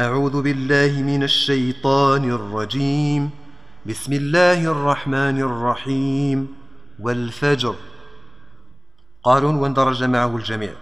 أعوذ بالله من الشيطان الرجيم. بسم الله الرحمن الرحيم. والفجر. قارون واندرج معه الجميع.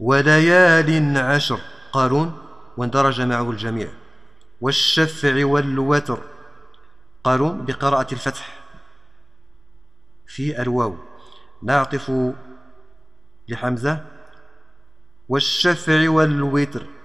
وليال عشر. قارون واندرج معه الجميع. والشفع والوتر. قارون بقراءة الفتح. في الواو. نعطف لحمزة. والشفع والوتر.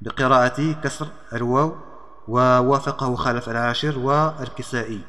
بقراءة كسر الواو ووافقه خلف العاشر والكسائي.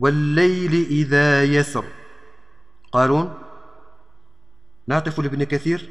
والليل إذا يسر. قارون نعطف لابن كثير.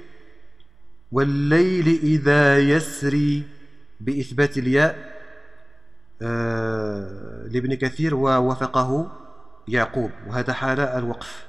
والليل إذا يسري بإثبات الياء آه لابن كثير ووافقه يعقوب. وهذا حال الوقف.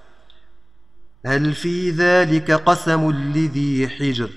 هل في ذلك قسم لذي حجر؟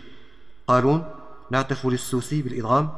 قارون نعطف للسوسي بالإدغام.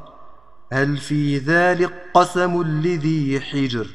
هل في ذلك قسم لذي حجر؟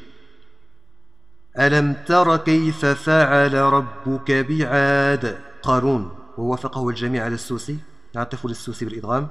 ألم تر كيف فعل ربك بعاد؟ قارون ووافقه الجميع على السوسي. نعطف للسوسي بالإدغام.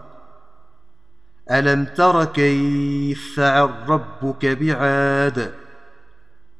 ألم تر كيف فعل ربك بعاد؟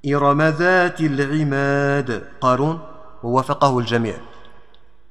إرم ذات العماد. قارون ووافقه الجميع.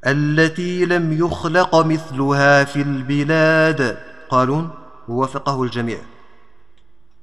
التي لم يخلق مثلها في البلاد. قارون ووافقه الجميع.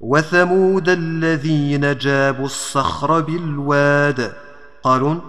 وثمود الذين جابوا الصخر بالواد. قارون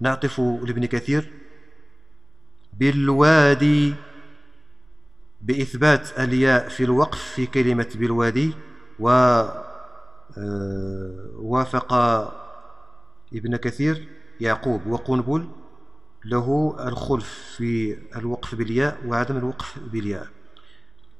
نعطف لابن كثير بالوادي بإثبات الياء في الوقف في كلمة بالوادي. و آه، وافق ابن كثير يعقوب وقنبل له الخلف في الوقف بالياء وعدم الوقف بالياء.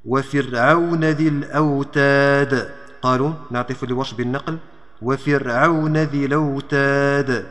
وفرعون ذي الأوتاد. قالوا نعطف لوش بالنقل وفرعون ذي الأوتاد.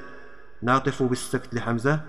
نعطف بالسكت لحمزة.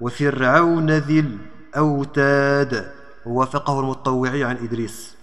وفرعون ذي الأوتاد. ووافقه المطوعي عن إدريس.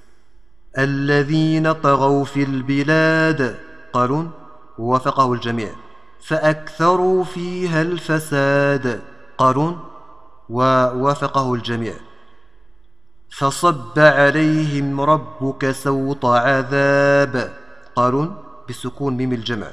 الذين طغوا في البلاد. قالون ووافقه الجميع. فأكثروا فيها الفساد. قارون ووافقه الجميع. فصب عليهم ربك سوط عذاب. قارون بسكون ميم الجمع.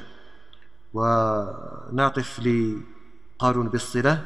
ونعطف لقارون بالصلة.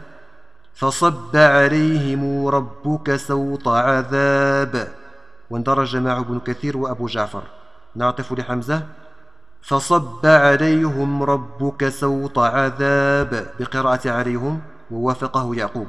فصب عليهم ربك سوط عذاب. واندرج معه ابن كثير وأبو جعفر. نعطف لحمزة. فصب عليهم ربك سوط عذاب. بقراءة عليهم. ووافقه يعقوب.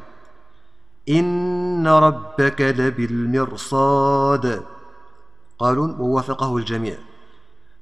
إن ربك لبالمرصاد. قالوا ووافقه الجميع.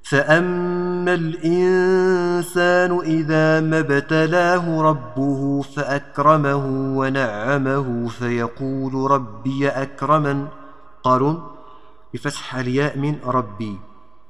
فأما الإنسان إذا ما ابتلاه ربه فأكرمه ونعمه فيقول ربي أكرمن. قارون بفتح الياء من ربي.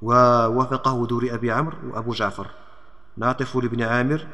ووافقه دور أبي عمرو وأبو جعفر. نعطف لابن عامر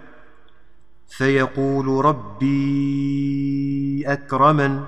فيقول ربي أكرمن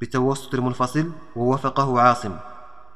بتوسط المنفصل ووافقه عاصم.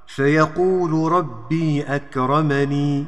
فيقول ربي أكرمني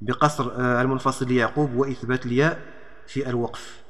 بقصر آه، المنفصل ليعقوب وإثبات الياء في الوقف.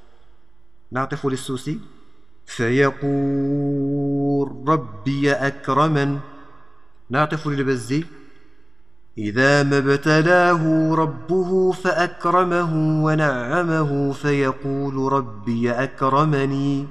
نعطف للسوسي. فيقول ربي أكرمن نعطف للبزي. إذا ما ابتلاه ربه فأكرمه ونعمه فيقول ربي أكرمني.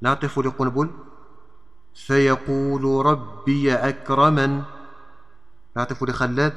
نعطف لقنبل فيقول ربي أكرمن. نعطف لخلاد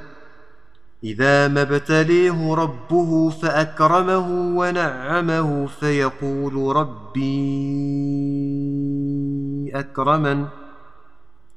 إذا ما ابتليه ربه فأكرمه ونعمه فيقول ربي أكرمن.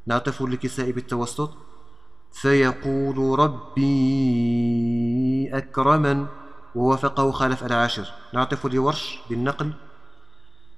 نعطف لكساء بالتوسط. فيقول ربي أكرمن ووافقه خالف العاشر. نعطف لورش بالنقل.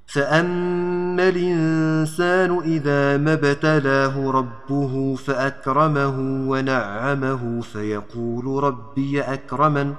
فأما الإنسان إذا ما ابتلاه ربه فأكرمه ونعمه فيقول ربي أكرمن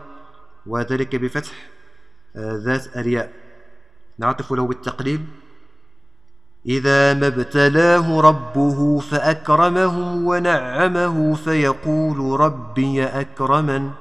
وذلك بفتح آه، ذات الياء. نعطف له بالتقليل. إذا ما ابتلاه ربه فأكرمه ونعمه فيقول ربي أكرمن.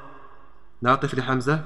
نعطف لحمزة.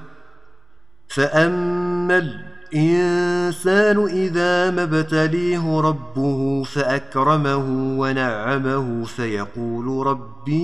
فأما الإنسان إذا ما ابتليه ربه فأكرمه ونعمه فيقول ربي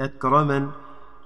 أكرمن.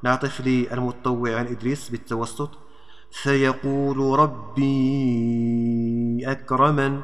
نعطف للمتطوع عن إدريس بالتوسط. فيقول ربي أكرمن.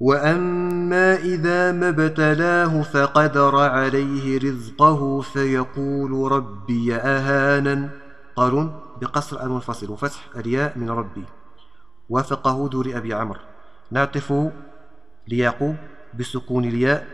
وأما إذا ما ابتلاه فقدر عليه رزقه فيقول ربي أهانا قارون بقصر المنفصل وفتح الياء من ربي. وافقه دور أبي عمرو. نعطف ليعقوب بسكون الياء.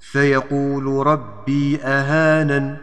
فيقول ربي أهانا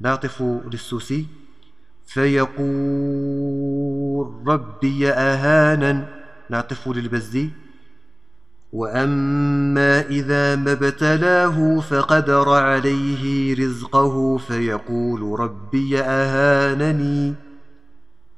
نعطف للسوسي فيقول ربي أهانا. نعطف للبزي. وأما إذا ما ابتلاه فقدر عليه رزقه فيقول ربي أهانني.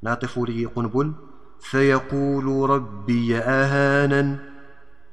نعطف لقنبل. فيقول ربي أهانا.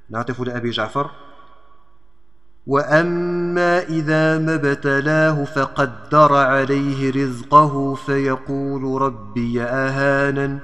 نعطف لأبي جعفر. وأما إذا ما ابتلاه فقدر عليه رزقه فيقول ربي أهانا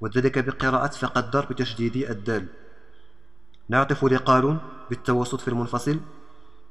وذلك بقراءة فقدر بتشديد الدال نعطف لقالون بالتوسط في المنفصل.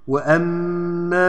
وأما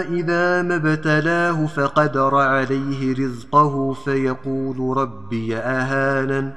إذا ما ابتلاه فقدر عليه رزقه فيقول ربي أهانا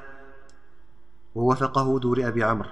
ووفقه دور أبي عمرو.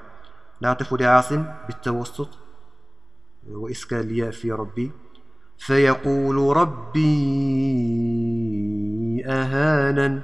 نعطف لعاصم بالتوسط وإسكان الياء في ربي. فيقول ربي أهانا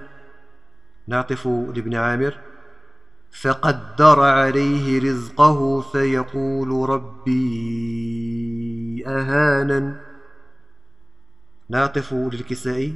نعطف لابن عامر. فقدر عليه رزقه فيقول ربي أهانا نعطف للكسائي.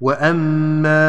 وأما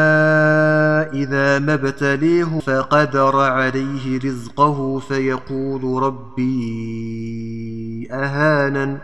إذا ما ابتليه فقدر عليه رزقه فيقول ربي أهانا.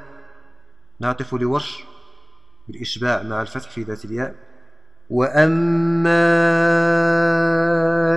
نعطف لورش بالإشباع مع الفتح في ذات الياء. وأما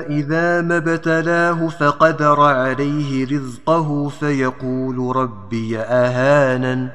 إذا ما ابتلاه فقدر عليه رزقه فيقول ربي أهانا.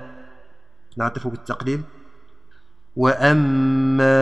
نعطف بالتقليل وأما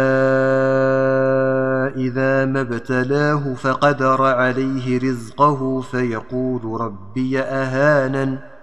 إذا ما ابتلاه فقدر عليه رزقه فيقول ربي أهانا.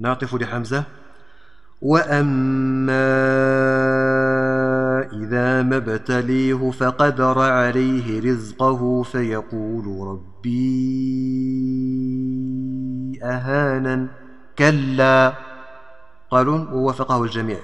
نعطف لحمزة وأما إذا ما ابتليه فقدر عليه رزقه فيقول ربي أهانا. كلا. قالوا ووافقه الجميع.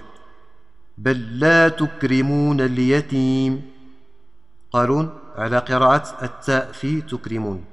بل لا تكرمون اليتيم. قالون على قراءة التاء في تكرمون.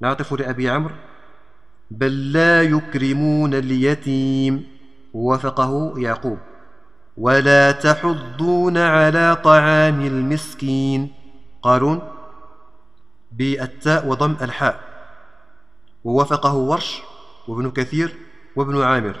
نعطف لأبي عمرو. بل لا يكرمون اليتيم. ووافقه يعقوب. ولا تحضون على طعام المسكين. قارون بالتاء وضم الحاء. ووافقه ورش وابن كثير وابن عامر.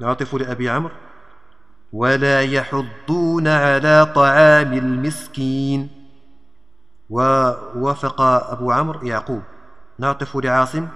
نعطف لأبي عمرو. ولا يحضون على طعام المسكين. ووافق أبو عمرو يعقوب. نعطف لعاصم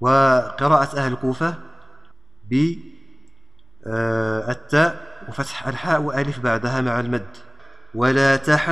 وقراءة أهل الكوفة بالتاء وفتح الحاء وألف بعدها مع المد. ولا تحاضون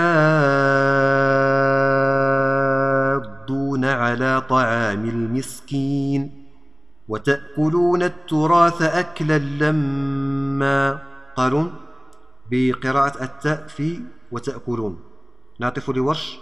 على طعام المسكين وتأكلون التراث أكلا لما قالون بقراءة التاء في وتأكلون. نعطف لورش.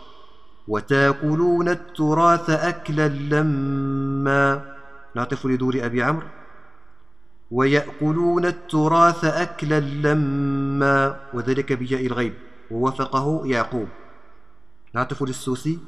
وتأكلون التراث أكلا لما. نعطف لدور أبي عمرو. ويأكلون التراث أكلا لما وذلك بياء الغيب ووافقه يعقوب. نعطف للسوسي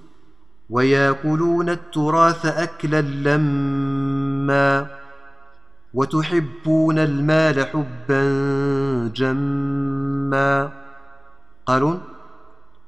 ويأكلون التراث أكلا لما وتحبون المال حبا جما. قالون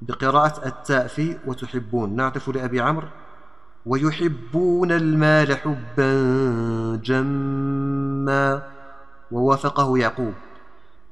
بقراءة التاء في وتحبون نعطف لأبي عمرو. ويحبون المال حبا جما ووافقه يعقوب.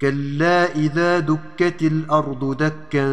كلا إذا دكت الأرض دكا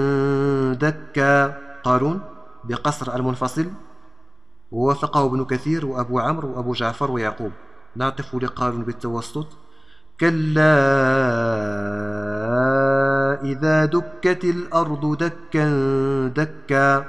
دكا. قارون بقصر المنفصل. ووافقه ابن كثير وأبو عمرو وأبو جعفر ويعقوب. نعطف لقارون بالتوسط. كلا إذا دكت الأرض دكا دكا.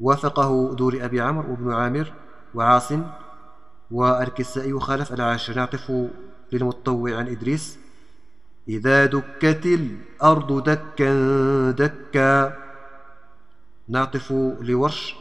وافقه دور أبي عمرو وابن عامر وعاصم والكسائي خالف العاشر نعطف للمتطوع عن إدريس إذا دكت الأرض دكا دكا. نعطف لورش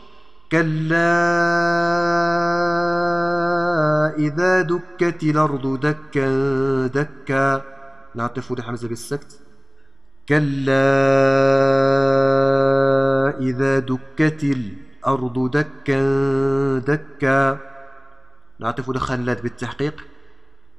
كلا إذا دكت الأرض دكا دكا. نعطف لحمزة بالسكت كلا دكت الأرض دكا دكا. نعطف لخلاد بالتحقيق.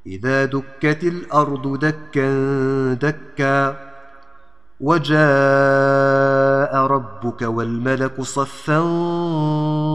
إذا دكت الأرض دكا دكا وجاء ربك والملك صفا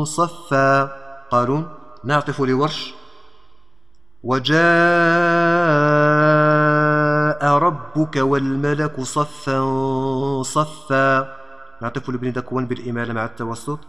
صفا. قالون نعطف لورش. وجاء ربك والملك صفا صفا. نعطف لابن ذكوان بالإمالة مع التوسط.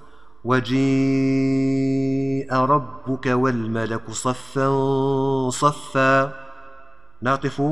وجيء ربك والملك صفا صفا. نعطف.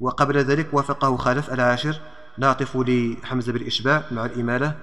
وقبل ذلك وافقه خالف العاشر. نعطف لحمزة بالإشباع مع الإمالة.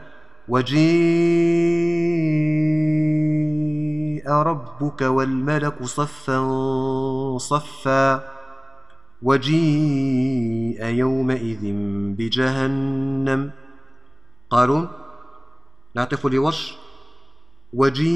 وجيء ربك والملك صفا صفا. وجيء يومئذ بجهنم. قارون نعطف لورش وجيء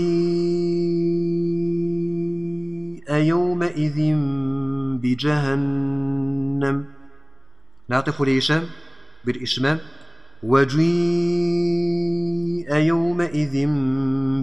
يومئذ بجهنم. نعطف لهشام بالإشمام وجيء يومئذ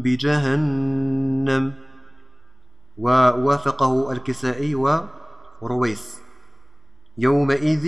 بجهنم. ووافقه الكسائي ورويس. يومئذ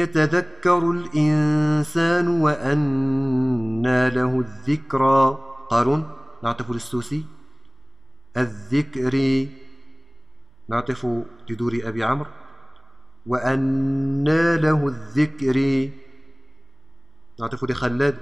يتذكر الإنسان وأنى له الذكرى. قارون نعطف للسوسي. الذكر نعطف لدور أبي عمرو. وأنى له الذكر نعطف لخلاد.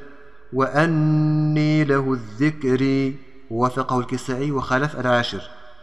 وأني له الذكر وافقه الكسائي وخالف العاشر.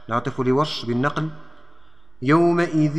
نعطف لورش بالنقل. يومئذ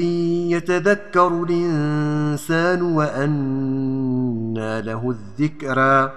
يتذكر الإنسان وأنى له الذكرى.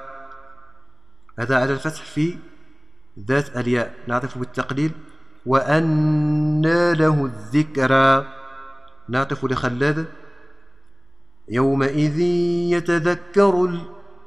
هذا على الفتح في ذات الياء نعطف بالتقليل. وأنى له الذكرى. نعطف لخلاد. يومئذ يتذكر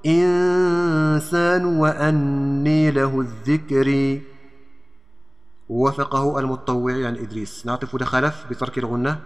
الإنسان وأني له الذكر ووافقه المطوع عن إدريس. نعطف لخلف بترك الغنة.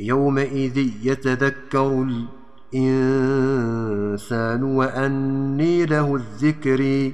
يومئذ يتذكر الإنسان وأني له الذكر.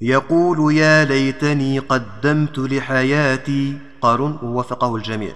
يقول يا ليتني قدمت لحياتي. قارون ووافقه الجميع.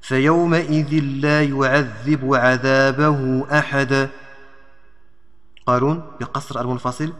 فيومئذ لا يعذب عذابه أحد. قارون بقصر المنفصل.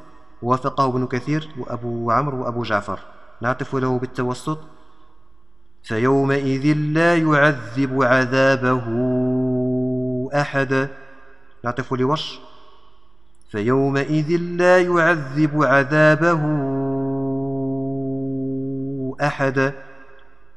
وافقه ابن كثير وأبو عمرو وأبو جعفر. نعطف له بالتوسط. فيومئذ لا يعذب عذابه أحد. نعطف لوش. فيومئذ لا يعذب عذابه أحد.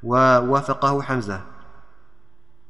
ووافقه حمزة.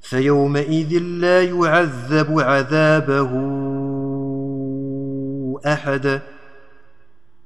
فيومئذ لا يعذب عذابه أحد.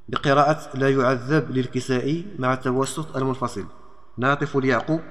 بقراءة لا يعذب للكسائي مع التوسط المنفصل. نعطف ليعقوب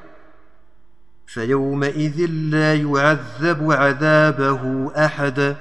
فيومئذ لا يعذب عذابه أحد.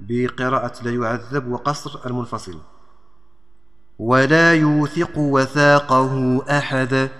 بقراءة لا يعذب وقصر المنفصل. ولا يوثق وثاقه أحد.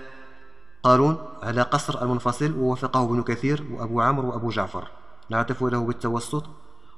قارون على قصر المنفصل ووافقه ابن كثير وأبو عمرو وأبو جعفر. نعطف له بالتوسط.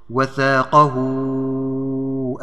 وثاقه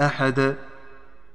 أحد.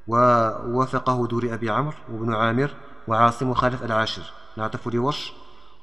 ووافقه دور أبي عمرو وابن عامر وعاصم وخالف العاشر. نعطف لوش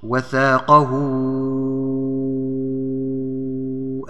وثاقه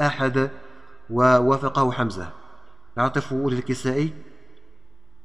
أحد ووافقه حمزة. نعطف للكسائي.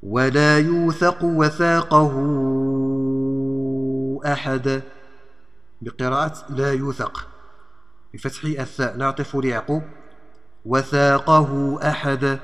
ولا يوثق وثاقه أحد. بقراءة لا يوثق. بفتح الثاء. نعطف ليعقوب. وثاقه أحد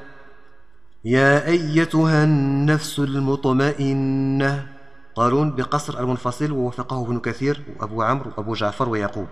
يا أيتها النفس المطمئنة. قارون بقصر المنفصل ووافقه ابن كثير وأبو عمرو وأبو جعفر ويعقوب.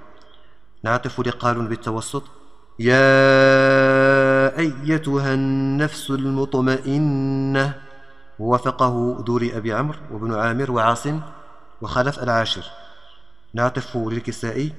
نعطف لقالون بالتوسط. يا أيتها النفس المطمئنة. ووافقه دوري أبي عمرو وابن عامر وعاصم وخلف العاشر. نعطف للكسائي.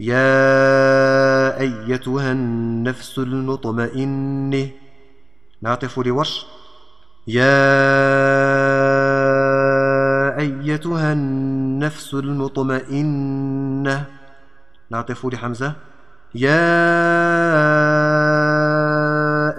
يا أيتها النفس المطمئنة. نعطف لورش يا أيتها النفس المطمئنة. نعطف لحمزة. يا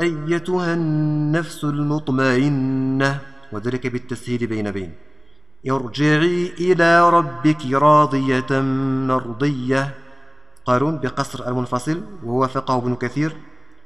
أيتها النفس المطمئنة. وذلك بالتسهيل بين بين. ارجعي إلى ربك راضية مرضية. قارون بقصر المنفصل ووافقه ابن كثير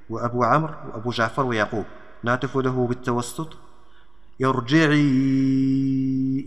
وأبو عمرو وأبو جعفر ويعقوب. نعتف له بالتوسط. ارجعي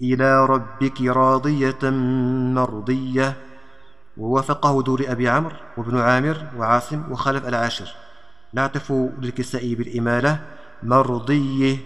إلى ربك راضية مرضية. ووافقه دور أبي عمرو وابن عامر وعاصم وخلف العاشر. نعطف للكسائي بالإمالة مرضية.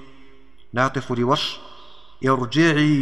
نعطف لوش. ارجعي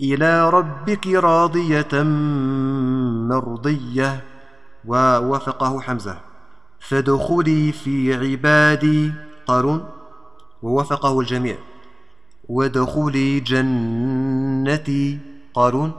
إلى ربك راضية مرضية. ووافقه حمزة. فادخلي في عبادي قارون ووافقه الجميع. وادخلي جنتي قارون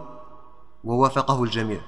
ووافقه الجميع.